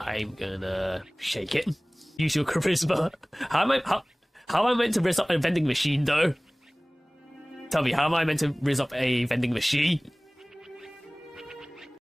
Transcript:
I'm gonna shake it. Use your charisma. How am I how, how am I meant to rizz up a vending machine though? Tell me, how am I meant to rizz up a vending machine?